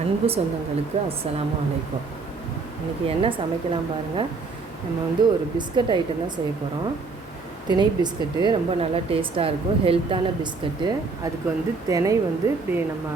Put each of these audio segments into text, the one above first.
அன்பு சொந்தங்களுக்கு அஸ்ஸலாமு அலைக்கும். இன்றைக்கி என்ன சமைக்கலாம் பாருங்கள் நம்ம வந்து ஒரு பிஸ்கட் ஐட்டம் தான் செய்ய போகிறோம் திணை பிஸ்கட்டு ரொம்ப நல்லா டேஸ்ட்டாக இருக்கும். ஹெல்த்தான பிஸ்கட்டு. அதுக்கு வந்து திணை வந்து இப்படி நம்ம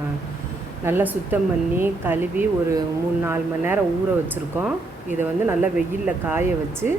நல்லா சுத்தம் பண்ணி கழுவி ஒரு மூணு நாலு மணி நேரம் ஊற வச்சுருக்கோம். இதை வந்து நல்லா வெயிலில் காய வச்சு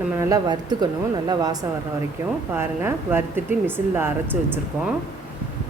நம்ம நல்லா வறுத்துக்கணும். நல்லா வாசம் வர்ற வரைக்கும். பாருங்கள் வறுத்துட்டு மிஷினில் அரைச்சி வச்சுருக்கோம்.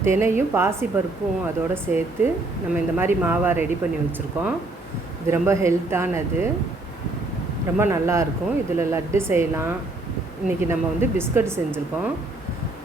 தினையும் பாசிப்பருப்பும் அதோடு சேர்த்து நம்ம இந்த மாதிரி மாவாக ரெடி பண்ணி வச்சுருக்கோம். இது ரொம்ப ஹெல்த்தானது ரொம்ப நல்லாயிருக்கும். இதில் லட்டு செய்யலாம். இன்றைக்கி நம்ம வந்து பிஸ்கட் செஞ்சுருக்கோம்.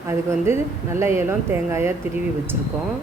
அதுக்கு வந்து நல்ல இலம் தேங்காயாக திருவி வச்சுருக்கோம்.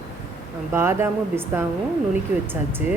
பாதாமும் பிஸ்தாவும் நுணுக்கி வச்சாச்சு.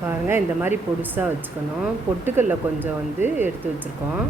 பாருங்கள் இந்த மாதிரி பொடுசாக வச்சுக்கணும். பொட்டுக்கல்ல கொஞ்சம் வந்து எடுத்து வச்சுருக்கோம்.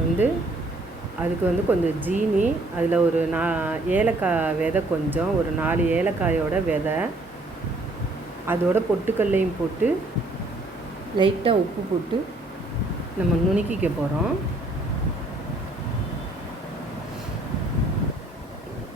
வந்து அதுக்கு வந்து கொஞ்சம் ஜீனி அதில் ஒரு நா ஏலக்காய் விதை கொஞ்சம் ஒரு நாலு ஏலக்காயோட விதை. அதோட பொட்டுக்கல்லையும் போட்டு லைட்டாக உப்பு போட்டு நம்ம நுணுக்கிக்க போகிறோம்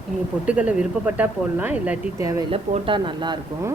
நீங்கள் பொட்டுக்கல்லை விருப்பப்பட்டால் போடலாம் இல்லாட்டி தேவையில்லை போட்டால் நல்லாயிருக்கும்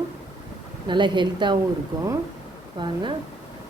நல்லா ஹெல்த்தாகவும் இருக்கும். வாங்க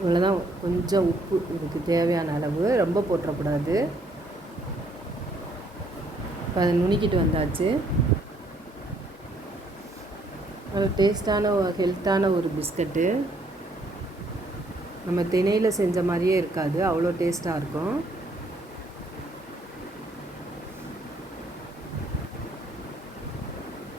இவ்வளோதான் கொஞ்சம் உப்பு இதுக்கு தேவையான அளவு. ரொம்ப போட்டுறக்கூடாது. இப்போ அதை நுணுக்கிட்டு வந்தாச்சு. நல்ல டேஸ்டான ஹெல்த்தான ஒரு பிஸ்கட்டு. நம்ம தினையில் செஞ்ச மாதிரியே இருக்காது. அவ்வளோ டேஸ்ட்டாக இருக்கும்.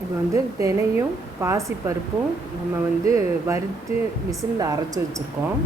இப்போ வந்து தினையும் பாசி பருப்பும் நம்ம வந்து வறுத்து மிஷினில் அரைச்சி வச்சுருக்கோம்.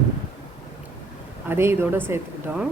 அதே இதோடு சேர்த்துக்கிட்டோம்.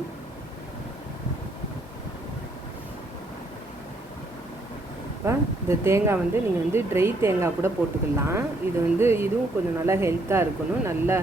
அப்போ இந்த தேங்காய் வந்து நீங்கள் வந்து ட்ரை தேங்காய் கூட போட்டுக்கலாம். இது வந்து இதுவும் கொஞ்சம் நல்லா ஹெல்த்தாக இருக்கணும். நல்லா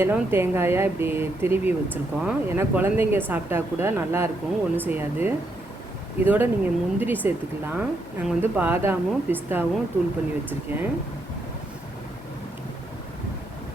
இளம் தேங்காயாக இப்படி திருவி வச்சுருக்கோம். ஏன்னா குழந்தைங்க சாப்பிட்டா கூட நல்லாயிருக்கும் ஒன்றும் செய்யாது. இதோட நீங்கள் முந்திரி சேர்த்துக்கலாம். நாங்கள் வந்து பாதாமும் பிஸ்தாவும் தூள் பண்ணி வச்சுருக்கேன்.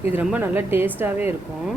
இது ரொம்ப நல்லா டேஸ்ட்டாகவே இருக்கும்.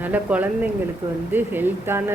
நல்ல குழந்தைங்களுக்கு வந்து ஹெல்த்தான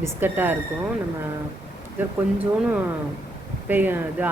பிஸ்கட்டாக இருக்கும். நம்ம இதை கொஞ்சோன்னு பெய் இது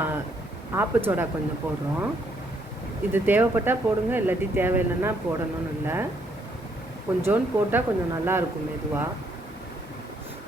ஆப்பச்சோடா கொஞ்சம் போடுறோம். இது தேவைப்பட்டால் போடுங்க. இல்லாட்டி தேவையில்லைன்னா போடணும்னு இல்லை. கொஞ்சோன்னு போட்டால் கொஞ்சம் நல்லாயிருக்கும் மெதுவாக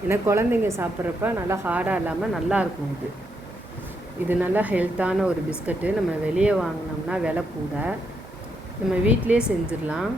ஏன்னா குழந்தைங்க சாப்பிட்றப்ப நல்லா ஹார்டாக இல்லாமல் நல்லாயிருக்கும் இது. இது நல்லா ஹெல்த்தான ஒரு பிஸ்கட்டு. நம்ம வெளியே வாங்கினோம்னா விலை கூட. நம்ம வீட்டிலே செஞ்சிடலாம்.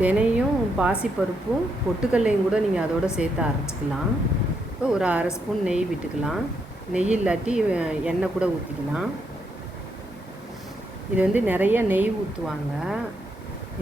தினையும் பாசிப்பருப்பும் பொட்டுக்கல்லையும் கூட நீங்கள் அதோட சேர்த்து அரைச்சிக்கலாம். இப்போ ஒரு அரை ஸ்பூன் நெய் விட்டுக்கலாம். நெய் இல்லாட்டி எண்ணெய் கூட ஊற்றிக்கலாம் இது வந்து நிறைய நெய் ஊற்றுவாங்க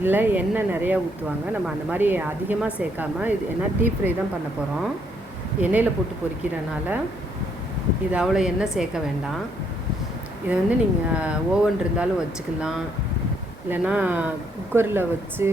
இல்லை எண்ணெய் நிறையா ஊற்றுவாங்க நம்ம அந்த மாதிரி அதிகமாக சேர்க்காம இது ஏன்னா டீப் ஃப்ரை தான் பண்ண போகிறோம் எண்ணெயில் போட்டு பொரிக்கிறனால இது அவ்வளோ எண்ணெய் சேர்க்க வேண்டாம். இதை வந்து நீங்கள் ஓவன் இருந்தாலும் வச்சுக்கலாம். இல்லைன்னா குக்கரில் வச்சு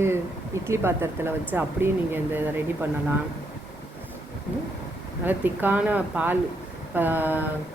இட்லி பாத்திரத்தில் வச்சு அப்படியும் நீங்கள் இந்த இதை ரெடி பண்ணலாம். நல்லா திக்கான பால்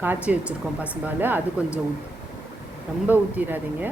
காய்ச்சி வச்சுருக்கோம் பசும்பால். அது கொஞ்சம் ஊத் ரொம்ப ஊற்றிடாதீங்க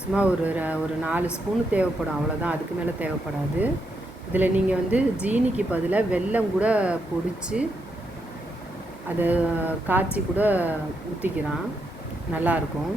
சும்மா ஒரு ஒரு நாலு ஸ்பூன் தேவைப்படும். அவ்வளோதான் அதுக்கு மேலே தேவைப்படாது. இதில் நீங்கள் வந்து ஜீனிக்கு பதிலாக வெல்லம் கூட பொடிச்சு அதை காய்ச்சி கூட ஊற்றிக்கிறான் நல்லாயிருக்கும்.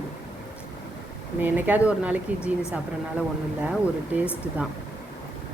என்னைக்காவது ஒரு நாளைக்கு ஜீனி சாப்பிட்றனால ஒன்றும் இல்லை ஒரு டேஸ்ட்டு தான்.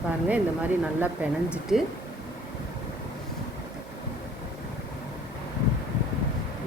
பாருங்கள் இந்த மாதிரி நல்லா பிணைஞ்சிட்டு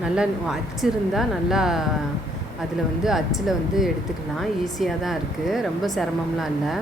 நல்லா அச்சு இருந்தால் நல்லா அதில் வந்து அச்சில் வந்து எடுத்துக்கலாம். ஈஸியாக தான் இருக்குது ரொம்ப சிரமம்லாம் இல்லை.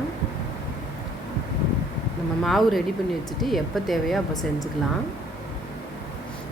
நம்ம மாவு ரெடி பண்ணி வச்சுட்டு எப்போ தேவையோ அப்போ செஞ்சுக்கலாம்.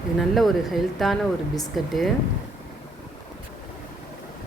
இது நல்ல ஒரு ஹெல்த்தான ஒரு பிஸ்கட்டு.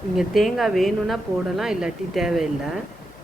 நீங்கள் தேங்காய் வேணும்னா போடலாம் இல்லாட்டி தேவையில்லை.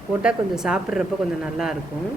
போட்டால் கொஞ்சம் சாப்பிட்றப்ப கொஞ்சம் நல்லாயிருக்கும்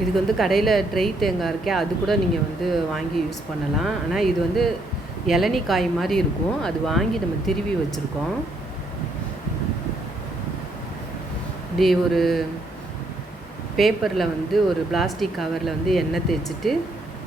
இதுக்கு வந்து கடையில் ட்ரை தேங்காய் இருக்கே அது கூட நீங்கள் வந்து வாங்கி யூஸ் பண்ணலாம். ஆனால் இது வந்து இளநி காய் மாதிரி இருக்கும். அது வாங்கி நம்ம திருவி வச்சுருக்கோம். இப்படி ஒரு பேப்பரில் வந்து ஒரு பிளாஸ்டிக் கவரில் வந்து எண்ணெய் தேய்ச்சிட்டு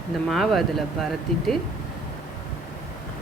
இந்த மாவை அதில் பரத்திட்டு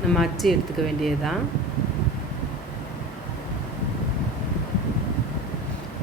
நம்ம அச்சு எடுத்துக்க வேண்டியதுதான்.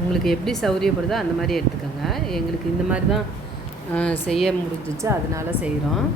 உங்களுக்கு எப்படி சௌரியப்படுதோ அந்த மாதிரி எடுத்துக்கோங்க. எங்களுக்கு இந்த மாதிரி தான் செய்ய முடிஞ்சிச்சு. அதனால் செய்கிறோம்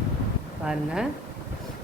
பாருங்கள்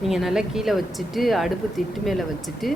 நீங்கள் நல்லா கீழே வச்சுட்டு அடுப்பு திட்டு மேலே வச்சுட்டு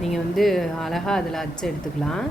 நீங்கள் வந்து அழகாக அதில் அச்சு எடுத்துக்கலாம்.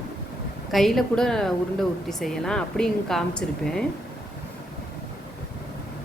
கையில் கூட உருண்டை உருட்டி செய்யலாம். அப்படியும் காமிச்சிருப்பேன்.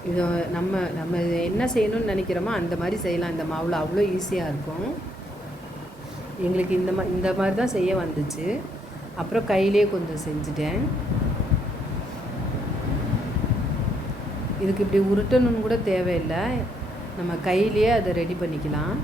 இது நம்ம நம்ம என்ன செய்யணும்னு நினைக்கிறோமோ அந்த மாதிரி செய்யலாம். இந்த மாவில் அவ்வளோ ஈஸியாக இருக்கும். எங்களுக்கு இந்த மா இந்த மாதிரி தான் செய்ய வந்துச்சு. அப்புறம் கையிலே கொஞ்சம் செஞ்சுட்டேன். இதுக்கு இப்படி உருட்டணும்னு கூட தேவையில்லை. நம்ம கையிலேயே அதை ரெடி பண்ணிக்கலாம்.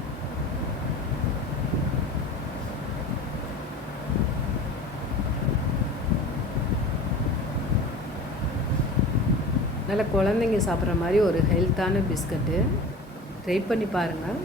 நல்ல குழந்தைங்க சாப்பிட்ற மாதிரி ஒரு ஹெல்த்தான பிஸ்கட்டு. ட்ரை பண்ணி பாருங்கள்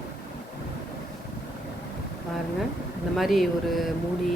பாருங்கள் இந்த மாதிரி ஒரு மூடி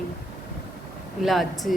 இல்லை அச்சு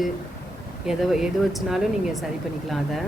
எதை எது வச்சுனாலும் நீங்கள் சரி பண்ணிக்கலாம் அதை.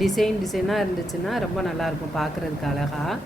டிசைன் டிசைனாக இருந்துச்சுன்னா ரொம்ப நல்லாயிருக்கும் பார்க்குறதுக்கு அழகாக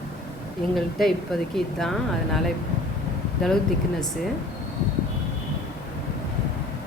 எங்கள்கிட்ட இப்போதைக்கு இதுதான் அதனால் இந்தளவு திக்னஸ்ஸு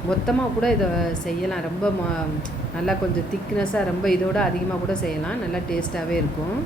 மொத்தமாக கூட இதை செய்யலாம். ரொம்ப ம- நல்லா கொஞ்சம் திக்னஸாக ரொம்ப இதோட அதிகமாக கூட செய்யலாம். நல்லா டேஸ்ட்டாகவே இருக்கும்.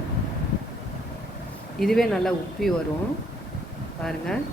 இதுவே நல்லா உப்பி வரும். பாருங்கள்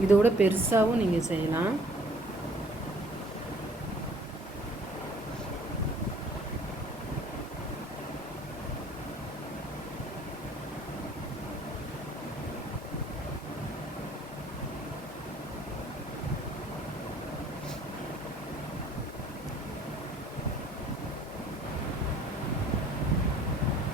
இதோட பெருசாகவும் நீங்கள் செய்யலாம்.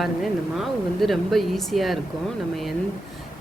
பாருங்கள் இந்த மாவு வந்து ரொம்ப ஈஸியாக இருக்கும். நம்ம எந்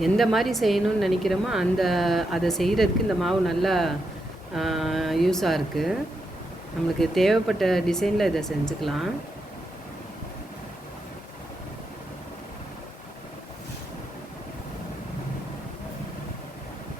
எந்த மாதிரி செய்யணும்னு நினைக்கிறோமோ அந்த அதை செய்கிறதுக்கு இந்த மாவு நல்லா யூஸாக இருக்குது நம்மளுக்கு தேவைப்பட்ட டிசைனில் இதை செஞ்சுக்கலாம்.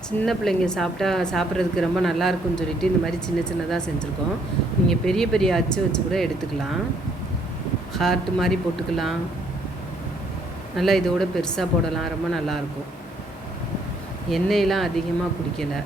சின்ன பிள்ளைங்க சாப்பிட்டா சாப்பிட்றதுக்கு ரொம்ப நல்லா இருக்கும்னு சொல்லிட்டு இந்த மாதிரி சின்ன சின்னதாக செஞ்சுருக்கோம். நீங்கள் பெரிய பெரிய அச்சு வச்சு கூட எடுத்துக்கலாம். ஹார்ட் மாதிரி போட்டுக்கலாம். நல்லா இதோட பெருசாக போடலாம். ரொம்ப நல்லாயிருக்கும். எண்ணெயெலாம் அதிகமாக குடிக்கலை.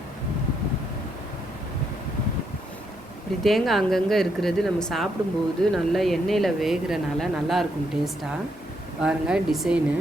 இப்படி தேங்காய் அங்கங்கே இருக்கிறது நம்ம சாப்பிடும்போது நல்லா எண்ணெயில் வேகிறனால நல்லாயிருக்கும் டேஸ்ட்டாக பாருங்கள் டிசைனு.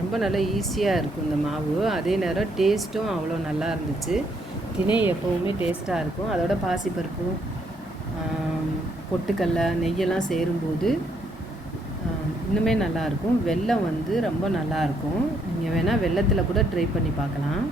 ரொம்ப நல்லா ஈஸியாக இருக்கும் இந்த மாவு. அதே நேரம் டேஸ்ட்டும் அவ்வளோ நல்லா இருந்துச்சு. திணை எப்போவுமே டேஸ்ட்டாக இருக்கும். அதோட பாசிப்பருப்பு பொட்டுக்கல்ல பொட்டுக்கடலை நெய்யெல்லாம் சேரும்போது இன்னுமே நல்லாயிருக்கும் வெல்லம் வந்து ரொம்ப நல்லாயிருக்கும் நீங்கள் வேணால் வெல்லத்தில் கூட ட்ரை பண்ணி பார்க்கலாம்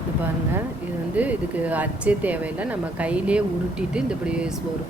இது பாருங்கள் இது வந்து இதுக்கு அச்சே தேவையில்லை. நம்ம கையிலே உருட்டிட்டு இந்த இப்படி ஒரு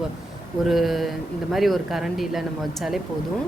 ஒரு இந்த மாதிரி ஒரு கரண்டியில் நம்ம வச்சாலே போதும்.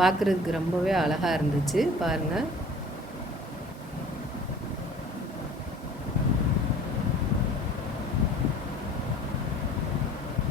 பார்க்குறதுக்கு ரொம்பவே அழகாக இருந்துச்சு. பாருங்கள்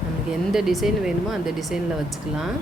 நமக்கு எந்த டிசைன் வேணுமோ அந்த டிசைனில் வச்சுக்கலாம்.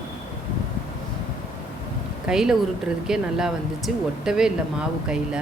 கையில் உருட்டுறதுக்கே நல்லா வந்துச்சு. ஒட்டவே இல்லை மாவு கையில்.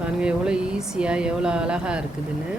பாருங்க எவ்வளோ ஈஸியாக எவ்வளோ அழகாக இருக்குதுன்னு.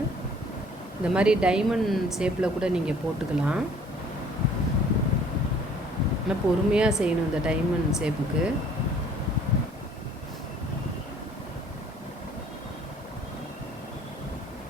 இந்த மாதிரி டைமண்ட் ஷேப்பில் கூட நீங்கள் போட்டுக்கலாம். ஆனால் பொறுமையாக செய்யணும் இந்த டைமண்ட் ஷேப்புக்கு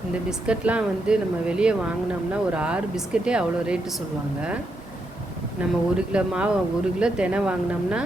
இந்த பிஸ்கட்லாம் வந்து நம்ம வெளியே வாங்கினோம்னா ஒரு ஆறு பிஸ்கட்டே அவ்வளோ ரேட்டு சொல்லுவாங்க. நம்ம ஒரு கிலோ மாவு ஒரு கிலோ தினை வாங்கினோம்னா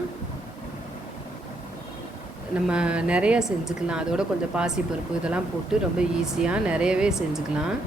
நம்ம நிறையா செஞ்சுக்கலாம். அதோட கொஞ்சம் பாசிப்பருப்பு இதெல்லாம் போட்டு ரொம்ப ஈஸியாக நிறையவே செஞ்சுக்கலாம்.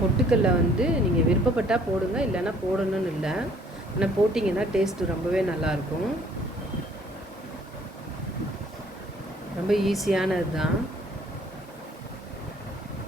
பொட்டுக்கல்ல வந்து நீங்கள் விருப்பப்பட்டால் போடுங்க இல்லைன்னா போடணும்னு இல்லை. ஆனால் போட்டிங்கன்னா டேஸ்ட்டு ரொம்பவே நல்லாயிருக்கும். ரொம்ப ஈஸியானது தான்.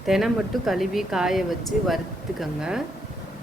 தினை மட்டும் கழுவி காய வச்சு வறுத்துக்கங்க.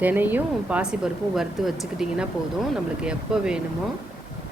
தினையும் பாசிப்பருப்பும் வறுத்து வச்சுக்கிட்டிங்கன்னா போதும். நம்மளுக்கு எப்போ வேணுமோ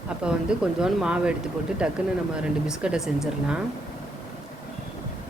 அப்போ வந்து கொஞ்சோண்டு மாவு எடுத்து போட்டு டக்குன்னு நம்ம ரெண்டு பிஸ்கட்டை செஞ்சிடலாம்.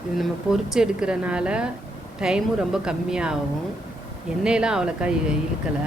இது நம்ம பொறிச்சு எடுக்கிறனால டைமும் ரொம்ப கம்மியாகும். எண்ணெயெலாம் அவ்வளோக்கா இ- இழுக்கலை.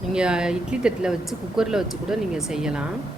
நீங்கள் இட்லி தட்டில் வச்சு குக்கரில் வச்சு கூட நீங்கள் செய்யலாம்.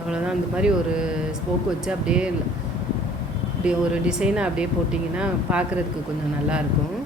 அவ்வளோதான் இந்த மாதிரி ஒரு ஸ்போக் வச்சு அப்படியே இப்படி ஒரு டிசைனாக அப்படியே போட்டிங்கன்னா பார்க்குறதுக்கு கொஞ்சம் நல்லாயிருக்கும்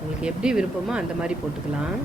உங்களுக்கு எப்படி விருப்பமோ அந்த மாதிரி போட்டுக்கலாம்.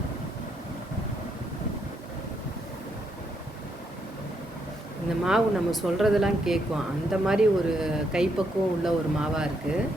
இந்த மாவு நம்ம சொல்கிறதெல்லாம் கேட்கும். அந்த மாதிரி ஒரு கைப்பக்குவம் உள்ள ஒரு மாவாக இருக்குது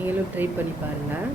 நீங்களும் ட்ரை பண்ணி பாருங்கள்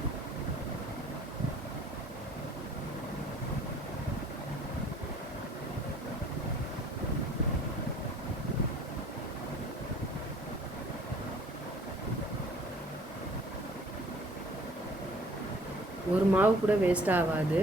ஒரு மாவு கூட வேஸ்ட் ஆகாது.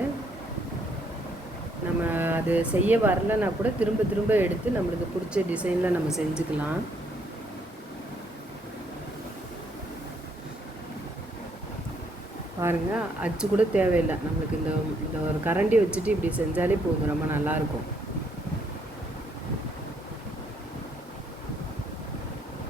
நம்ம அது செய்ய வரலன்னா கூட திரும்ப திரும்ப எடுத்து நம்மளுக்கு பிடிச்ச டிசைனில் நம்ம செஞ்சுக்கலாம். பாருங்கள் அச்சு கூட தேவையில்லை. நம்மளுக்கு இந்த இந்த ஒரு கரண்டி வச்சுட்டு இப்படி செஞ்சாலே போதும் ரொம்ப நல்லாயிருக்கும்.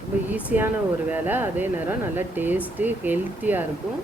ரொம்ப ஈஸியான ஒரு வேலை. அதே நேரம் நல்லா டேஸ்ட்டு ஹெல்த்தியாக இருக்கும்.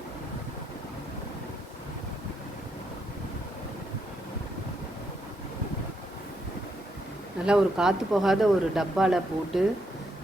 நல்லா ஒரு காற்று போகாத ஒரு டப்பாவில் போட்டு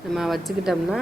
நம்ம வச்சுக்கிட்டோம்னா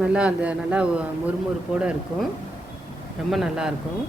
நல்லா அந்த நல்லா முறுமுறுப்போடு இருக்கும். ரொம்ப நல்லா இருக்கும்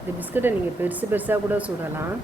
இந்த பிஸ்கட்டை நீங்கள் பெருசு பெருசாக கூட சுடலாம்.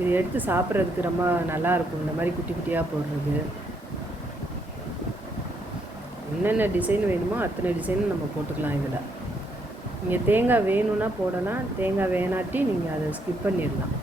இது எடுத்து சாப்பிட்றதுக்கு ரொம்ப நல்லாயிருக்கும். இந்த மாதிரி குட்டி குட்டியாக போடுறது. என்னென்ன டிசைன் வேணுமோ அத்தனை டிசைனும் நம்ம போட்டுக்கலாம் இதில். நீங்கள் தேங்காய் வேணும்னா போடலாம் தேங்காய் வேணாட்டி நீங்கள் அதை ஸ்கிப் பண்ணிடலாம்.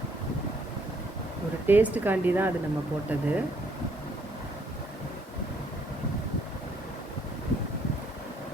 ஒரு டேஸ்ட்டுக்காண்டி தான் அது நம்ம போட்டது.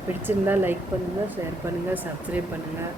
பிடிச்சிருந்தா லைக் பண்ணுங்கள் ஷேர் பண்ணுங்கள் சப்ஸ்கிரைப் பண்ணுங்கள்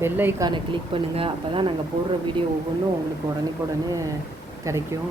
பெல் ஐக்கானை கிளிக் பண்ணுங்கள் அப்போ தான் நாங்கள் போடுற வீடியோ ஒவ்வொன்றும் உங்களுக்கு உடனே கிடைக்கும்.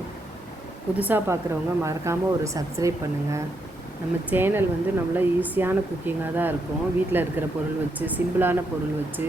புதுசாக பார்க்குறவங்க மறக்காமல் ஒரு சப்ஸ்கிரைப் பண்ணுங்கள் நம்ம சேனல் வந்து நம்மள ஈஸியான குக்கிங்காக தான் இருக்கும். வீட்டில் இருக்கிற பொருள் வச்சு சிம்பிளான பொருள் வச்சு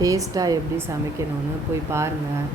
டேஸ்ட்டாக எப்படி சமைக்கணும்னு போய் பாருங்கள்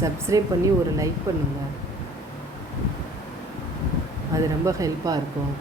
சப்ஸ்கிரைப் பண்ணி ஒரு லைக் பண்ணுங்கள் அது ரொம்ப ஹெல்ப்பாக இருக்கும்.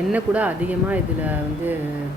எண்ணெய் கூட அதிகமாக இதில் வந்து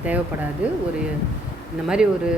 தேவைப்படாது. ஒரு இந்த மாதிரி ஒரு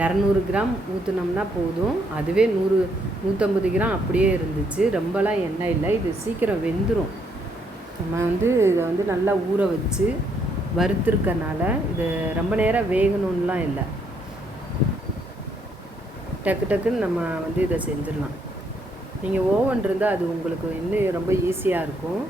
இரநூறு கிராம் ஊற்றுனோம்னா போதும். அதுவே நூறு நூற்றம்பது கிராம் அப்படியே இருந்துச்சு. ரொம்பலாம் எண்ணெய் இல்லை. இது சீக்கிரம் வெந்துடும் நம்ம வந்து இதை வந்து நல்லா ஊற வச்சு வறுத்துருக்கனால இது ரொம்ப நேரம் வேகணும்லாம் இல்லை. டக்கு டக்குன்னு நம்ம வந்து இதை செஞ்சிடலாம். நீங்கள் ஓவன் இருந்தால் அது உங்களுக்கு இன்னும் ரொம்ப ஈஸியாக இருக்கும்.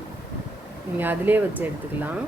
நீங்கள் அதிலே வச்சு எடுத்துக்கலாம்.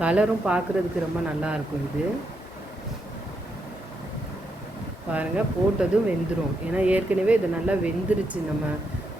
கலரும் பார்க்குறதுக்கு ரொம்ப நல்லா இருக்கும் இது. பாருங்கள் போட்டதும் வெந்துடும் ஏன்னா ஏற்கனவே இது நல்லா வெந்துருச்சு. நம்ம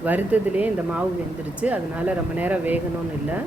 வறுத்ததுலேயே இந்த மாவு வெந்துருச்சு. அதனால் ரொம்ப நேரம் வேகணும்னு இல்லை.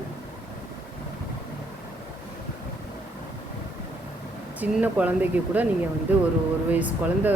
சின்ன குழந்தைக்கு கூட நீங்கள் வந்து ஒரு ஒரு வயசு குழந்த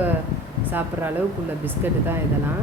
சாப்பிட்ற அளவுக்குள்ள பிஸ்கட்டு தான் இதெல்லாம்.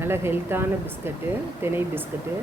நல்ல ஹெல்த்தான பிஸ்கட்டு தினை பிஸ்கட்டு.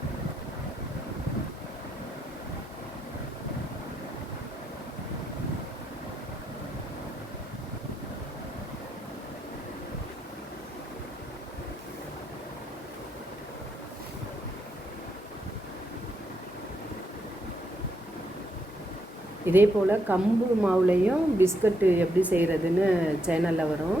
இதே போல் கம்பு மாவுலேயும் பிஸ்கட்டு எப்படி செய்கிறதுன்னு சேனலில் வரும்.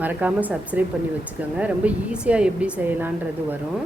மறக்காமல் சப்ஸ்கிரைப் பண்ணி வச்சுக்கோங்க. ரொம்ப ஈஸியாக எப்படி செய்யலான்றது வரும்.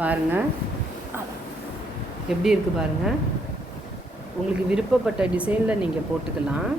பாருங்கள் எப்படி இருக்குது பாருங்கள் உங்களுக்கு விருப்பப்பட்ட டிசைனில் நீங்கள் போட்டுக்கலாம்.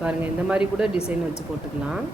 பாருங்கள் இந்த மாதிரி கூட டிசைன் வச்சு போட்டுக்கலாம்.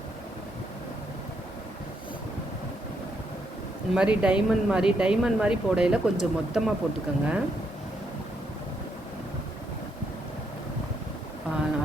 இந்த மாதிரி டைமண்ட் மாதிரி டைமண்ட் மாதிரி போடையில் கொஞ்சம் மொத்தமாக போட்டுக்கோங்க.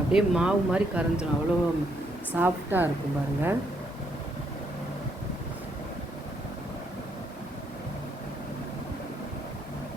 அப்படியே மாவு மாதிரி கரைஞ்சிரும். அவ்வளோ சாஃப்டாக இருக்கும் பாருங்கள்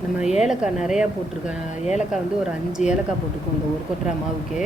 நம்ம ஏலக்காய் நிறையா போட்டிருக்கேன் ஏலக்காய் வந்து ஒரு அஞ்சு ஏலக்காய் போட்டிருக்கோம் இந்த ஒரு கொட்டுற மாவுக்கே.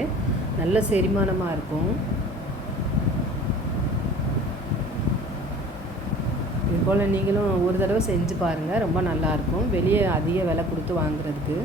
நல்ல செரிமானமாக இருக்கும். இது போல் நீங்களும் ஒரு தடவை செஞ்சு பாருங்கள் ரொம்ப நல்லாயிருக்கும் வெளியே அதிக விலை கொடுத்து வாங்குறதுக்கு.